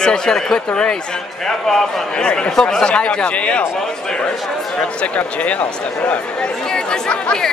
said she had to quit the race Half off on this. and focus on high jump. JL. Well, it's there. Let's check out JL. Step it up. Here, there's one here.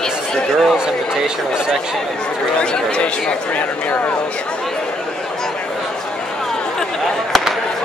This is the girls' invitational section. Girls' invitational 300 meter hurdles.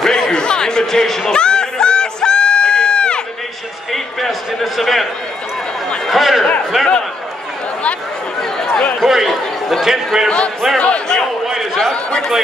Ragu Invitational. Go, 300 Sasha! Against of the nation's eight best in this event. Carter, Claremont. Corey, the 10th grader from Claremont. The all white is out quickly.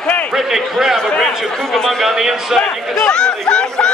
Though. Brittany Crabb of Rancho Cucamonga on the inside. You can see where they go the.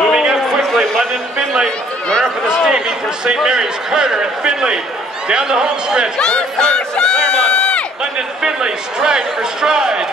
Moving up quickly, London Finley. Runner for the Stevie for St. Mary's. Carter and Finley. Down the home stretch. Go, Carter Sasha! Claremont. London Finley, stride for stride.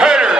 Carter.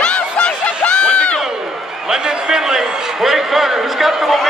Go, Sasha, go! One to go. London Finley, Corey Carter, who's got the momentum. and